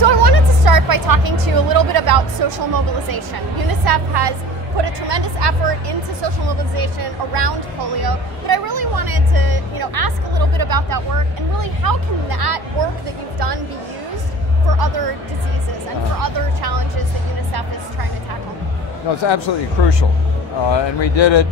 So I wanted to start by talking to you a little bit about social mobilization. UNICEF has put a tremendous effort into social mobilization around polio, but I really wanted to, you know, ask a little bit about that work and really how can that work that you've done be used for other diseases and for other challenges that UNICEF is trying to tackle? No, it's absolutely crucial, uh, and we did it.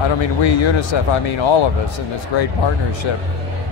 I don't mean we UNICEF. I mean all of us in this great partnership.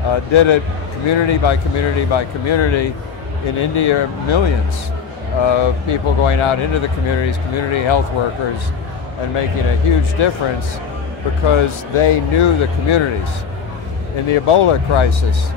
Uh, did it community by community by community in India, millions of people going out into the communities, community health workers, and making a huge difference because they knew the communities. In the Ebola crisis,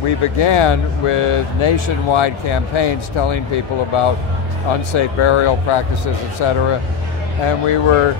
we began with nationwide campaigns telling people about unsafe burial practices, etc. And we were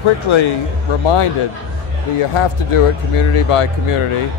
quickly reminded that you have to do it community by community,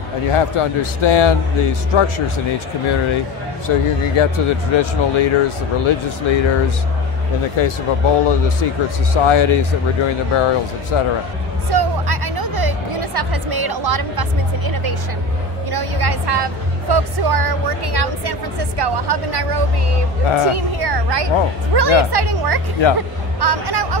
and you have to understand the structures in each community so you can get to the traditional leaders, the religious leaders, in the case of Ebola, the secret societies that were doing the burials, etc. So I, I, know that UNICEF has made a lot of investments in innovation. You know, you guys have folks who are working out in San Francisco, a hub in Nairobi, a uh, team here, right? Oh, it's really yeah. exciting work. Yeah. um, and I, I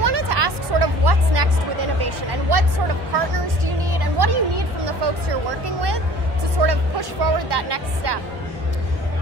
wanted to ask sort of what's next with innovation and what sort of partners do you need and what do you need from the folks you're working with to sort of push forward that next step?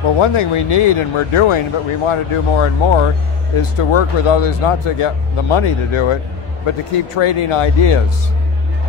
Well, one thing we need and we're doing, but we want to do more and more, is to work with others not to get the money to do it, but to keep trading ideas.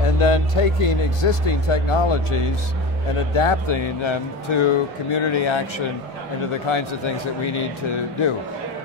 And then taking existing technologies and adapting them to community action and to the kinds of things that we need to do,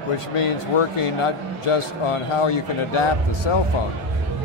which means working not just on how you can adapt the cell phone,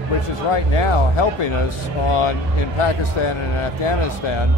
which is right now helping us on in Pakistan and Afghanistan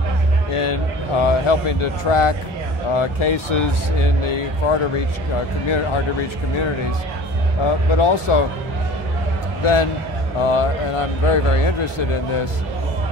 in uh, helping to track uh, cases in the reach, uh, hard to reach communities, uh, but also then, uh, and I'm very, very interested in this,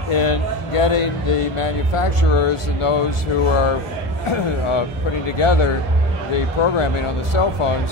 in getting the manufacturers and those who are uh, putting together the programming on the cell phones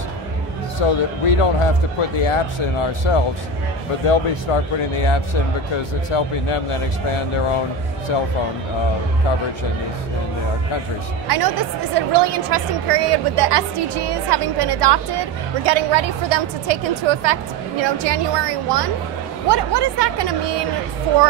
so that we don't have to put the apps in ourselves, but they'll be start putting the apps in because it's helping them then expand their own cell phone uh, coverage in these in, uh, countries. I know this is a really interesting period with the SDGs having been adopted. We're getting ready for them to take into effect, you know, January 1. What, what is that going to mean for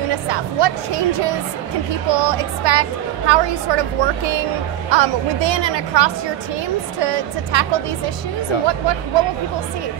UNICEF? What changes can people expect? How are you sort of working um, within and across your teams to, to tackle these issues? Yeah. And what, what, what will people see?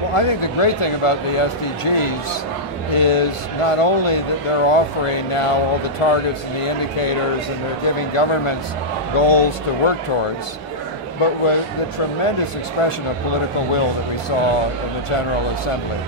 Well, I think the great thing about the SDGs is not only that they're offering now all the targets and the indicators and they're giving governments goals to work towards, but with the tremendous expression of political will that we saw in the General Assembly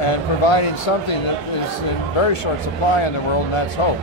and providing something that is in very short supply in the world, and that's hope,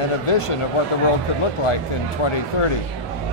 and a vision of what the world could look like in 2030.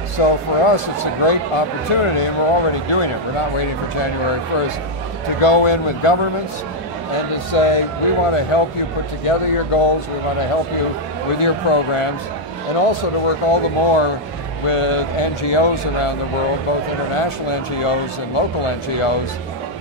So for us, it's a great opportunity, and we're already doing it. We're not waiting for January 1st to go in with governments and to say, we want to help you put together your goals, we want to help you with your programs, and also to work all the more with NGOs around the world, both international NGOs and local NGOs,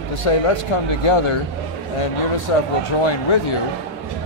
to say, let's come together and UNICEF will join with you,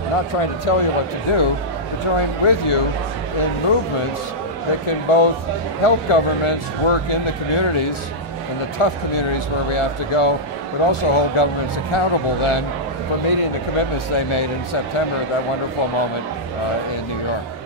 not trying to tell you what to do, but join with you in movements that can both help governments work in the communities, in the tough communities where we have to go, but also hold governments accountable then for meeting the commitments they made in September at that wonderful moment uh, in New York.